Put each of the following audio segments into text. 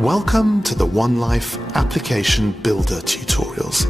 Welcome to the OneLife Application Builder tutorials.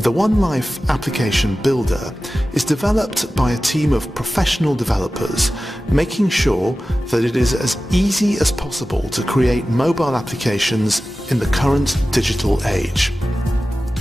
The OneLife Application Builder is developed by a team of professional developers, making sure that it is as easy as possible to create mobile applications in the current digital age.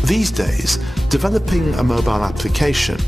These days, developing a mobile application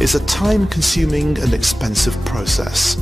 is a time-consuming and expensive process.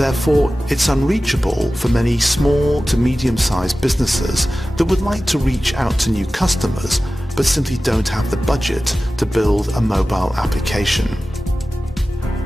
Therefore, it's unreachable for many small to medium-sized businesses that would like to reach out to new customers but simply don't have the budget to build a mobile application.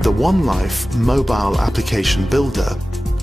The OneLife Mobile Application Builder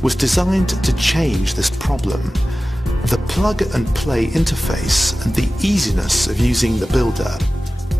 was designed to change this problem. The plug-and-play interface and the easiness of using the builder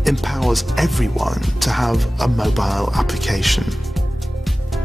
empowers everyone to have a mobile application.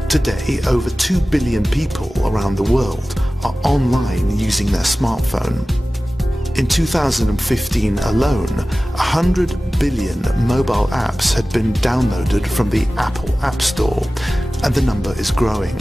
Today, over 2 billion people around the world are online using their smartphone. In 2015 alone, 100 billion mobile apps had been downloaded from the Apple App Store, and the number is growing.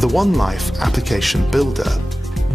The OneLife Application Builder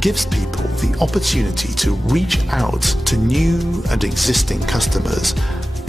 gives people the opportunity to reach out to new and existing customers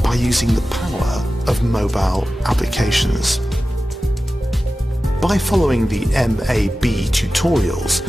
by using the power of mobile applications. By following the MAB tutorials,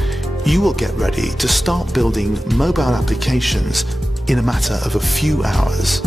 you will get ready to start building mobile applications in a matter of a few hours.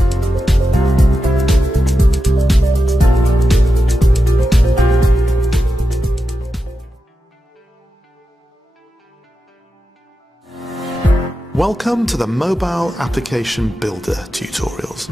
Welcome to the Mobile Application Builder tutorials.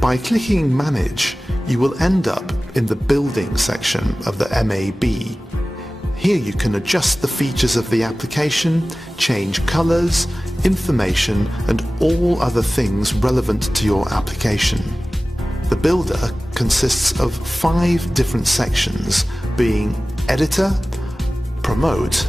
By clicking Manage, you will end up in the Building section of the MAB. Here you can adjust the features of the application, change colors, information and all other things relevant to your application. The builder consists of five different sections being Editor, Promote,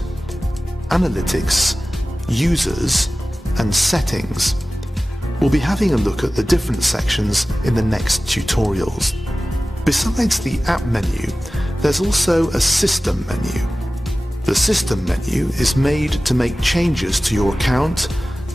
Analytics, Users and Settings. We'll be having a look at the different sections in the next tutorials. Besides the app menu, there's also a system menu. The system menu is made to make changes to your account,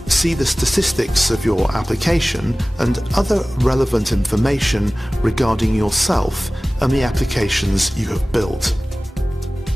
see the statistics of your application and other relevant information regarding yourself and the applications you have built.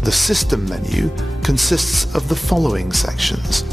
The system menu consists of the following sections.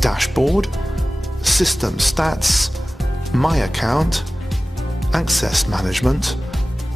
Dashboard, System Stats, My Account, Access Management,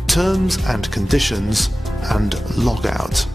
Terms and Conditions, and Logout.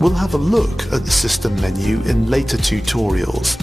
We'll have a look at the system menu in later tutorials.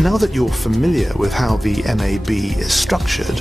Now that you're familiar with how the MAB is structured,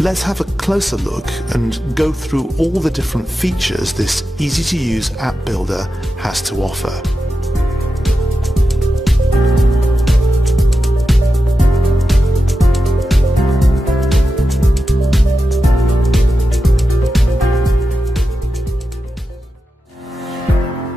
let's have a closer look and go through all the different features this easy-to-use app builder has to offer.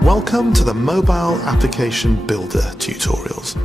Welcome to the Mobile Application Builder tutorials.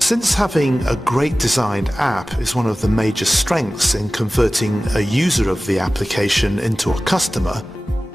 Since having a great designed app is one of the major strengths in converting a user of the application into a customer,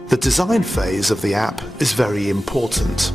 the design phase of the app is very important.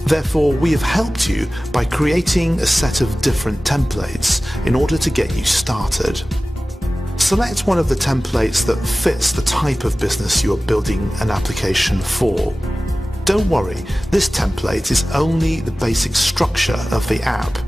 Therefore, we have helped you by creating a set of different templates in order to get you started. Select one of the templates that fits the type of business you are building an application for. Don't worry, this template is only the basic structure of the app.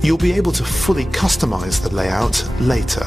You'll be able to fully customize the layout later.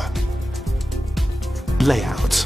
Layout.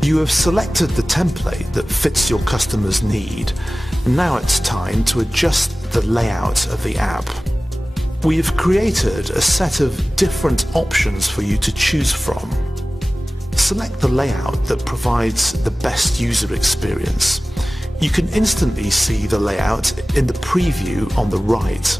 You have selected the template that fits your customer's need. Now it's time to adjust the layout of the app. We have created a set of different options for you to choose from select the layout that provides the best user experience. You can instantly see the layout in the preview on the right.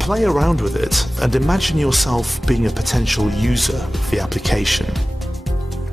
Play around with it and imagine yourself being a potential user of the application.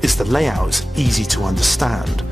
Is the layout easy to understand?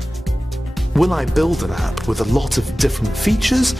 Will I build an app with a lot of different features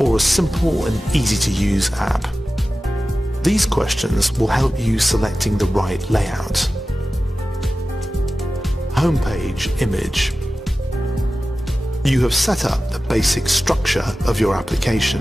or a simple and easy to use app? These questions will help you selecting the right layout homepage image. You have set up the basic structure of your application.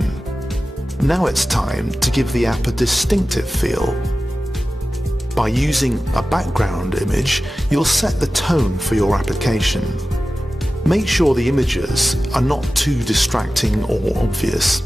Now it's time to give the app a distinctive feel. By using a background image, you'll set the tone for your application. Make sure the images are not too distracting or obvious.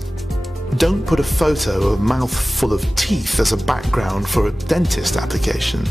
Don't put a photo of a mouth full of teeth as a background for a dentist application.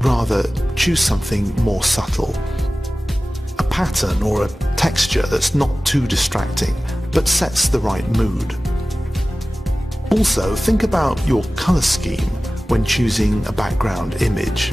Rather, choose something more subtle. A pattern or a texture that's not too distracting, but sets the right mood. Also, think about your color scheme when choosing a background image.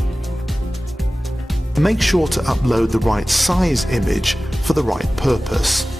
Make sure to upload the right size image for the right purpose.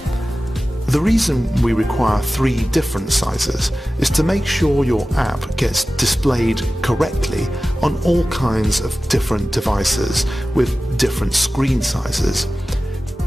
The reason we require three different sizes is to make sure your app gets displayed correctly on all kinds of different devices with different screen sizes.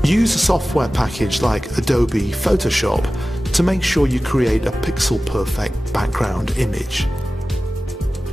Use a software package like Adobe Photoshop to make sure you create a pixel perfect background image.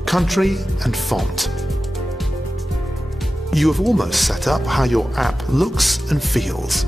Country and font. You have almost set up how your app looks and feels.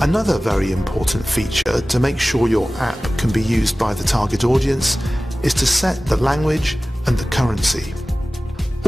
Another very important feature to make sure your app can be used by the target audience is to set the language and the currency.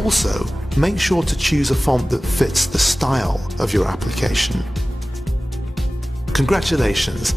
Also, make sure to choose a font that fits the style of your application. Congratulations!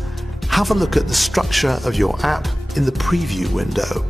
Have a look at the structure of your app in the preview window.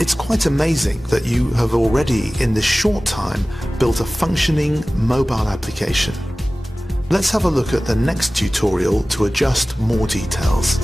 It's quite amazing that you have already in this short time built a functioning mobile application. Let's have a look at the next tutorial to adjust more details.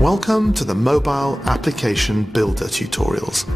Welcome to the Mobile Application Builder tutorials.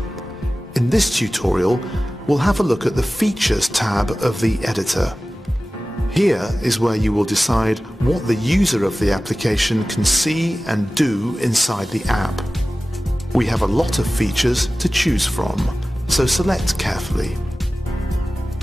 In this tutorial, we'll have a look at the Features tab of the editor. Here is where you will decide what the user of the application can see and do inside the app. We have a lot of features to choose from, so select carefully.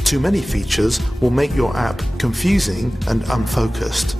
Too many features will make your app confusing and unfocused.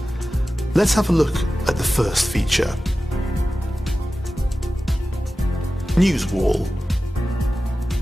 Let's have a look at the first feature. News Wall.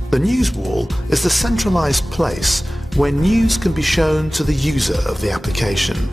The news wall is the centralized place where news can be shown to the user of the application.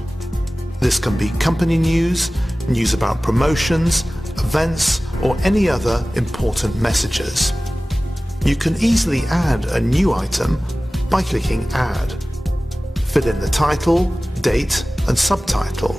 This can be company news, news about promotions, events, or any other important messages. You can easily add a new item by clicking Add. Fill in the title, date and subtitle.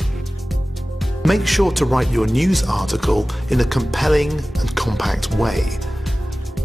Make sure to write your news article in a compelling and compact way.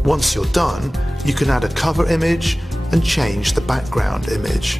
Once you're done, you can add a cover image and change the background image.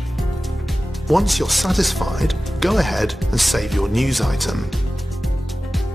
Once you're satisfied, go ahead and save your news item.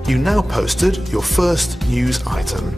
You now posted your first news item.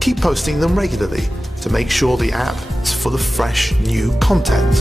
Keep posting them regularly to make sure the app is full of fresh new content.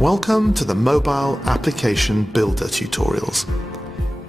Welcome to the Mobile Application Builder tutorials.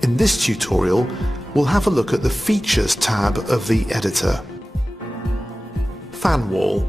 In this tutorial, we'll have a look at the Features tab of the editor fan wall.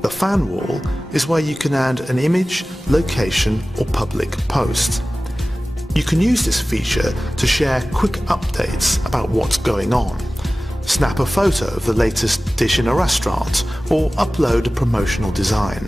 The fan wall is where you can add an image, location or public post. You can use this feature to share quick updates about what's going on, snap a photo of the latest dish in a restaurant or upload a promotional design.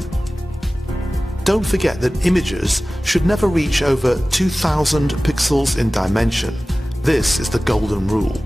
Don't forget that images should never reach over 2000 pixels in dimension. This is the golden rule.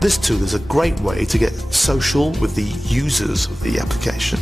This tool is a great way to get social with the users of the application.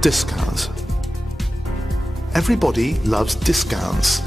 Discounts. Everybody loves discounts.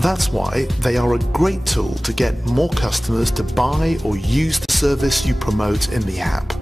That's why they are a great tool to get more customers to buy or use the service you promote in the app.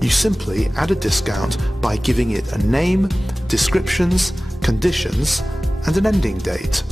You simply add a discount by giving it a name, descriptions, conditions and an ending date.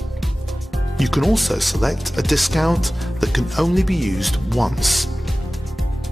You can also select a discount that can only be used once.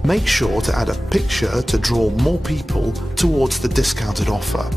Make sure to add a picture to draw more people towards the discounted offer.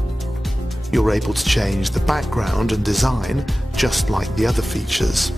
You're able to change the background and design just like the other features.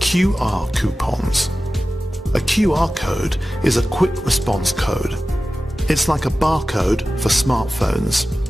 QR coupons. A QR code is a quick response code. It's like a barcode for smartphones.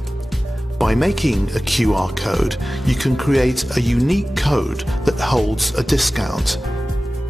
By making a QR code, you can create a unique code that holds a discount.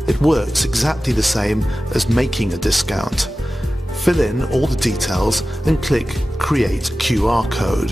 It works exactly the same as making a discount. Fill in all the details and click Create QR Code.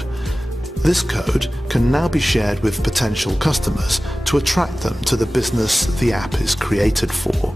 This code can now be shared with potential customers to attract them to the business the app is created for.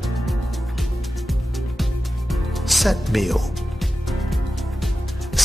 Set Meal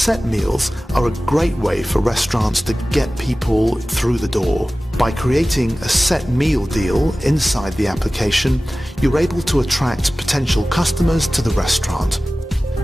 Set meals are a great way for restaurants to get people through the door. By creating a set meal deal inside the application, you're able to attract potential customers to the restaurant.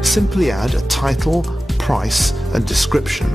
Simply add a title, price and description.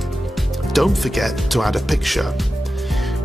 Don't forget to add a picture.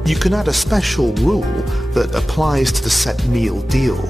You can add a special rule that applies to the set meal deal.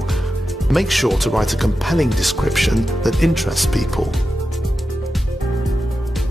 Make sure to write a compelling description that interests people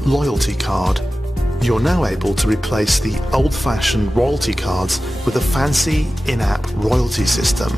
loyalty card. You're now able to replace the old-fashioned royalty cards with a fancy in-app royalty system.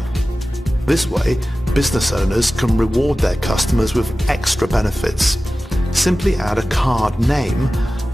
This way, business owners can reward their customers with extra benefits. Simply add a card name,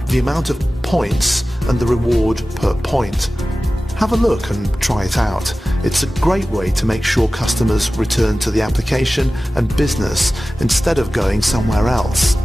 the amount of points and the reward per point. Have a look and try it out. It's a great way to make sure customers return to the application and business instead of going somewhere else.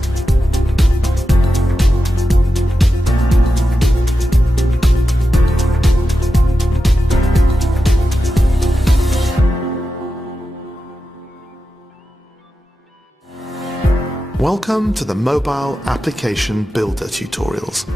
Welcome to the Mobile Application Builder tutorials.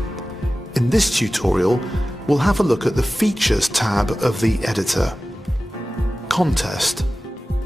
In this tutorial, we'll have a look at the Features tab of the editor. Contest.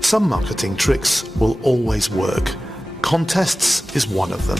Some marketing tricks will always work. Contests is one of them.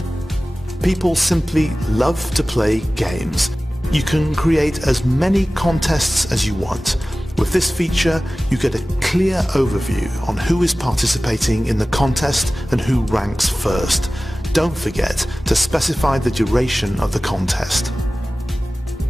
People simply love to play games. You can create as many contests as you want, with this feature, you get a clear overview on who is participating in the contest and who ranks first. Don't forget to specify the duration of the contest.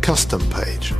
Custom page.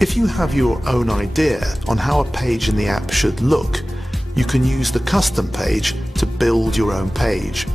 If you have your own idea on how a page in the app should look, you can use the custom page to build your own page.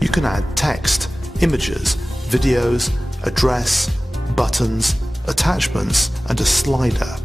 You can add text, images, videos, address, buttons, attachments and a slider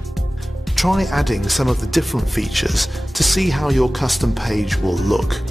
try adding some of the different features to see how your custom page will look.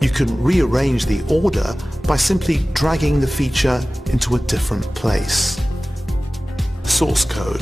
You can rearrange the order by simply dragging the feature into a different place. Source code.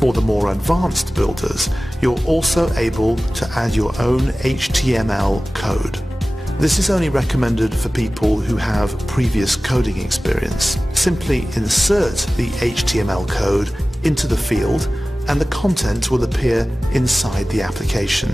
For the more advanced builders, you're also able to add your own HTML code. This is only recommended for people who have previous coding experience. Simply insert the HTML code into the field and the content will appear inside the application.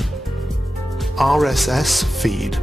RSS feed.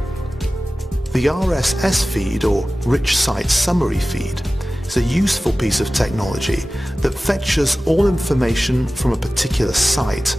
The RSS feed or Rich Site Summary feed is a useful piece of technology that fetches all information from a particular site.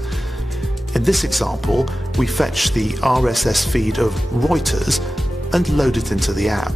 In this example, we fetch the RSS feed of Reuters and load it into the app.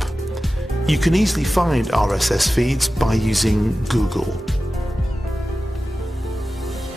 You can easily find RSS feeds by using Google.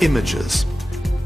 Images.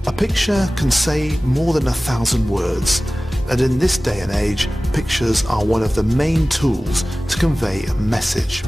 A picture can say more than a thousand words, and in this day and age, pictures are one of the main tools to convey a message.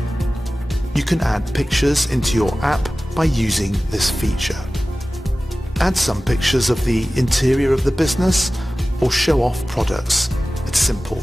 You can add pictures into your app by using this feature. Add some pictures of the interior of the business or show off products. It's simple.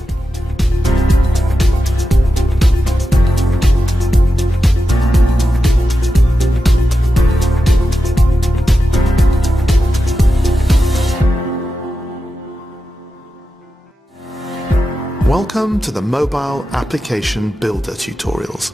Welcome to the Mobile Application Builder tutorials.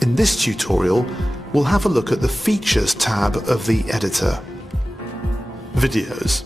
In this tutorial, we'll have a look at the Features tab of the editor. Videos.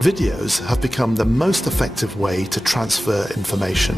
Videos have become the most effective way to transfer information.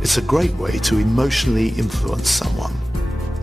It's a great way to emotionally influence someone.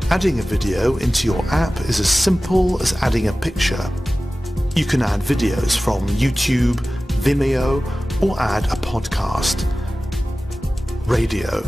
Adding a video into your app is as simple as adding a picture. You can add videos from YouTube, Vimeo, or add a podcast radio.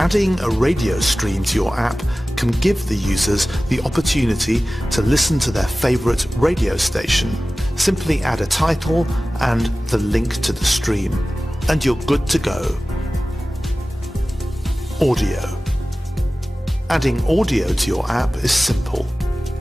Adding a radio stream to your app can give the users the opportunity to listen to their favorite radio station. Simply add a title and the link to the stream, and you're good to go. Audio. Adding audio to your app is simple.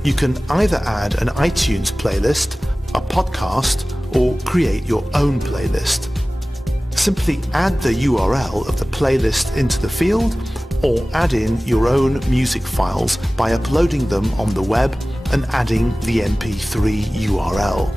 You can either add an iTunes playlist, a podcast, or create your own playlist. Simply add the URL of the playlist into the field or add in your own music files by uploading them on the web and adding the MP3 URL.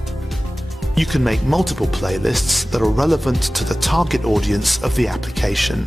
You can make multiple playlists that are relevant to the target audience of the application.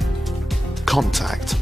Contact.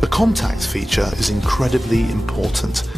The Contact feature is incredibly important.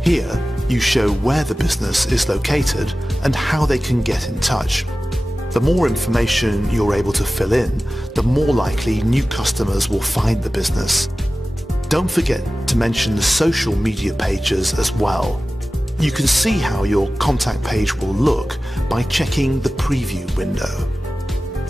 Here, you show where the business is located and how they can get in touch. The more information you're able to fill in, the more likely new customers will find the business. Don't forget to mention the social media pages as well. You can see how your contact page will look by checking the preview window.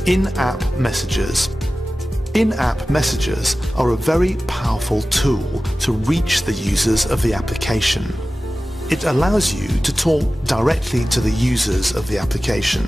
In-app messages. In-app messages are a very powerful tool to reach the users of the application. It allows you to talk directly to the users of the application.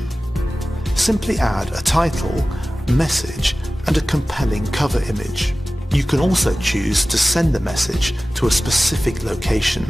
Simply add a title, message and a compelling cover image. You can also choose to send the message to a specific location.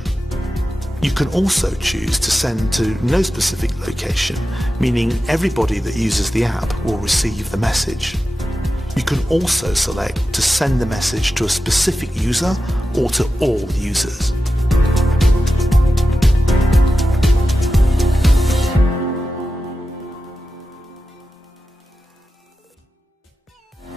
You can also choose to send to no specific location, meaning everybody that uses the app will receive the message. You can also select to send the message to a specific user or to all users.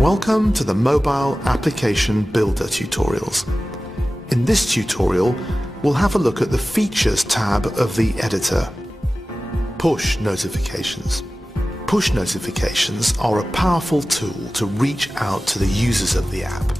Welcome to the Mobile Application Builder tutorials. In this tutorial, we'll have a look at the Features tab of the editor. Push notifications. Push notifications are a powerful tool to reach out to the users of the app.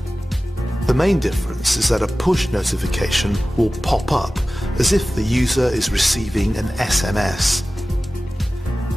The main difference is that a push notification will pop up as if the user is receiving an SMS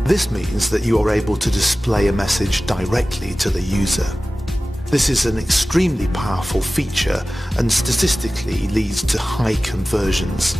this means that you are able to display a message directly to the user. This is an extremely powerful feature and statistically leads to high conversions.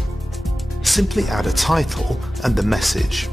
Simply add a title and the message.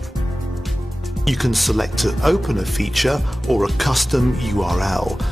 You can select to open a feature or a custom URL.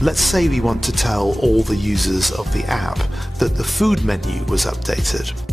Let's say we want to tell all the users of the app that the food menu was updated.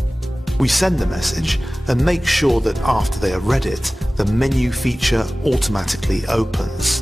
We send the message and make sure that after they have read it, the menu feature automatically opens.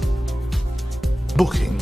Booking.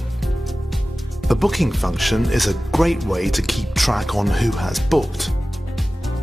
The booking function is a great way to keep track on who has booked.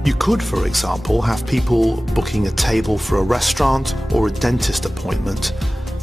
You could, for example, have people booking a table for a restaurant or a dentist appointment.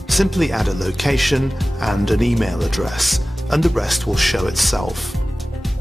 Simply add a location and an email address, and the rest will show itself.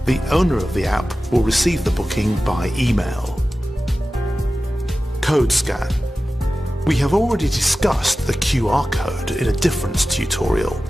The owner of the app will receive the booking by email code scan. We have already discussed the QR code in a different tutorial.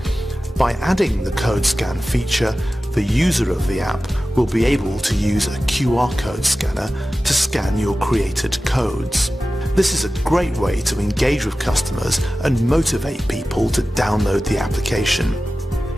By adding the code scan feature, the user of the app will be able to use a QR code scanner to scan your created codes. This is a great way to engage with customers and motivate people to download the application.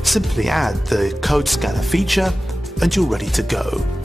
Simply add the code scanner feature and you're ready to go.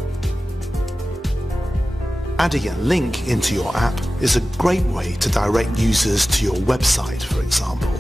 Adding a link into your app is a great way to direct users to your website, for example.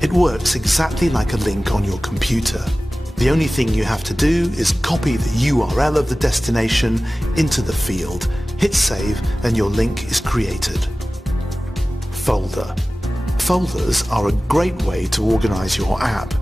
It works exactly like a link on your computer. The only thing you have to do is copy the URL of the destination into the field, hit save and your link is created. Folder. Folders are a great way to organize your app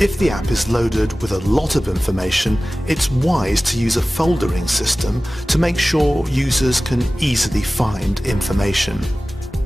if the app is loaded with a lot of information, it's wise to use a foldering system to make sure users can easily find information.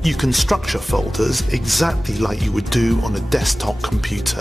You can structure folders exactly like you would do on a desktop computer.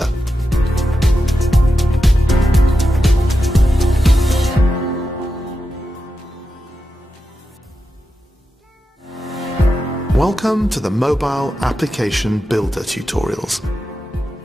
Welcome to the Mobile Application Builder tutorials.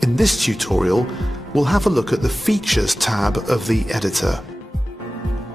In this tutorial, we'll have a look at the Features tab of the editor.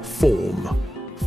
Form.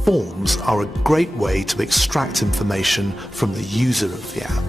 Forms are a great way to extract information from the user of the app.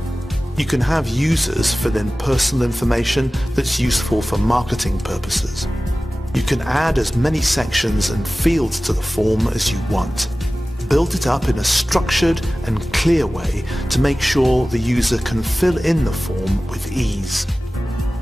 You can have users fill in personal information that's useful for marketing purposes. You can add as many sections and fields to the form as you want. Build it up in a structured and clear way to make sure the user can fill in the form with ease.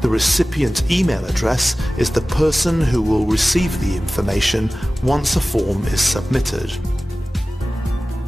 The recipient email address is the person who will receive the information once a form is submitted.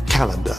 Calendar.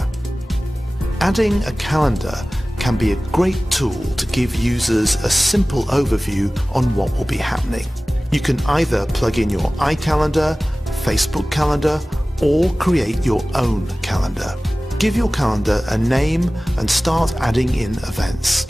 Adding a calendar can be a great tool to give users a simple overview on what will be happening. You can either plug in your iCalendar, Facebook calendar, or create your own calendar. Give your calendar a name and start adding in events.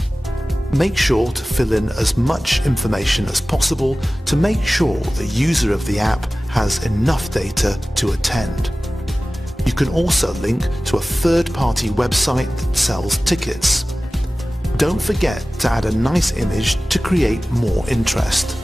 Make sure to fill in as much information as possible to make sure the user of the app has enough data to attend. You can also link to a third-party website that sells tickets. Don't forget to add a nice image to create more interest.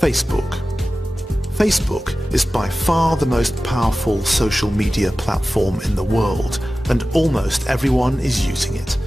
Facebook. Facebook is by far the most powerful social media platform in the world and almost everyone is using it.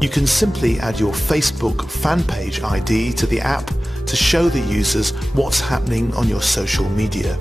You can simply add your Facebook fan page ID to the app to show the users what's happening on your social media.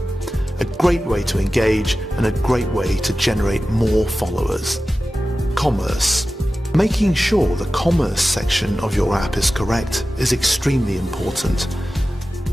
A great way to engage and a great way to generate more followers. Commerce. Making sure the commerce section of your app is correct is extremely important.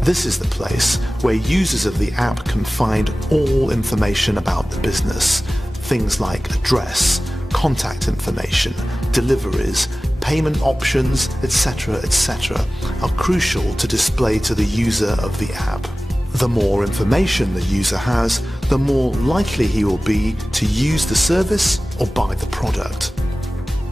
This is the place where users of the app can find all information about the business, things like address, contact information, deliveries, payment options, etc., etc., are crucial to display to the user of the app. The more information the user has, the more likely he will be to use the service or buy the product.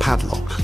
Padlock.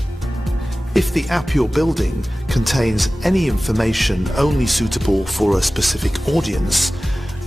If the app you're building contains any information only suitable for a specific audience,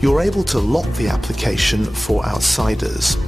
you're able to lock the application for outsiders.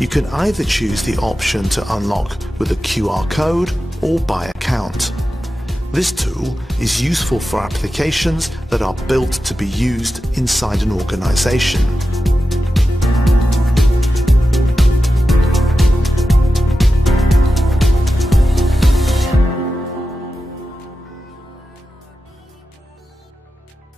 You can either choose the option to unlock with a QR code or by account. This tool is useful for applications that are built to be used inside an organization.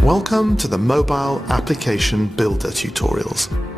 Welcome to the Mobile Application Builder tutorials.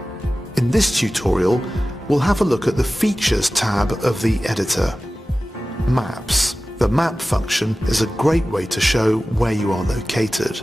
In this tutorial, we'll have a look at the Features tab of the editor. Maps. The map function is a great way to show where you are located.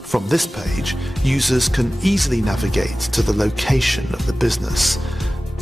From this page, users can easily navigate to the location of the business.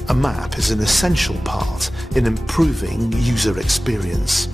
A map is an essential part in improving user experience.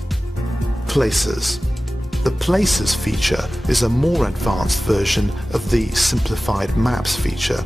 Places. The Places feature is a more advanced version of the simplified Maps feature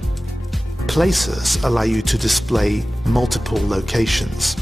Places allow you to display multiple locations.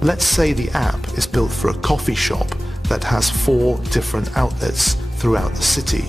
Let's say the app is built for a coffee shop that has four different outlets throughout the city.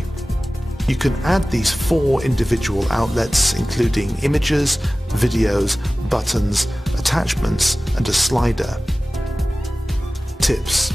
You can add these four individual outlets including images, videos, buttons, attachments and a slider. Tips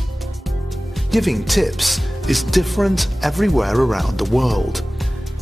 Giving tips is different everywhere around the world.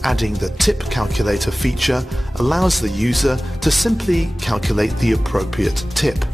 Adding the tip calculator feature allows the user to simply calculate the appropriate tip.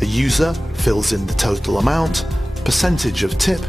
The user fills in the total amount, percentage of tip,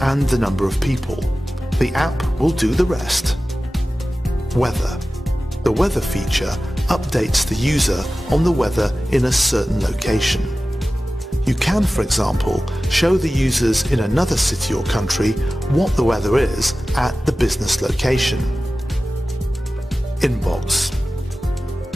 and the number of people. The app will do the rest. Weather. The weather feature updates the user on the weather in a certain location. You can, for example, show the users in another city or country what the weather is at the business location.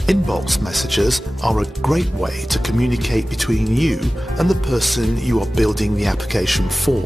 Inbox messages are a great way to communicate between you and the person you are building the application for.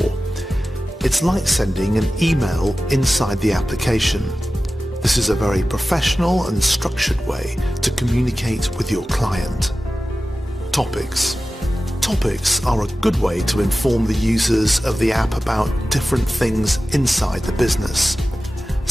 It's like sending an email inside the application. This is a very professional and structured way to communicate with your client. Topics. Topics are a good way to inform the users of the app about different things inside the business.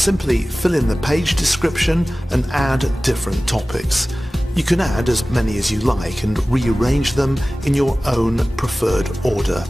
Simply fill in the page description and add different topics. You can add as many as you like and rearrange them in your own preferred order.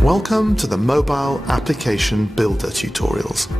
Welcome to the Mobile Application Builder tutorials.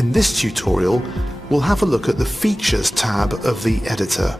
In this tutorial, we'll have a look at the Features tab of the editor.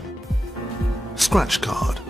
Scratch card.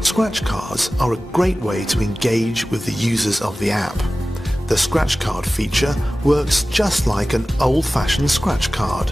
Scratch cards are a great way to engage with the users of the app. The scratch card feature works just like an old-fashioned scratch card.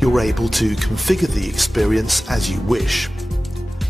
You're able to configure the experience as you wish.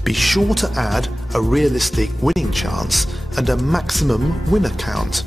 Be sure to add a realistic winning chance and a maximum winner count.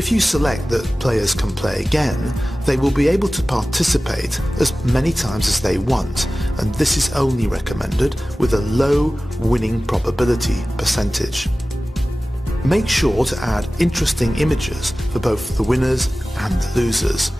If you select that players can play again, they will be able to participate as many times as they want, and this is only recommended with a low winning probability percentage. Make sure to add interesting images for both the winners and the losers.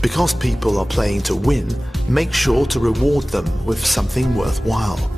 Because people are playing to win, make sure to reward them with something worthwhile.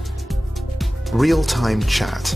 Real-time chat.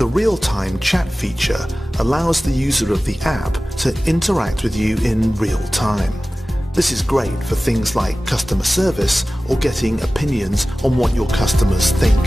The real-time chat feature allows the user of the app to interact with you in real time. This is great for things like customer service or getting opinions on what your customers think.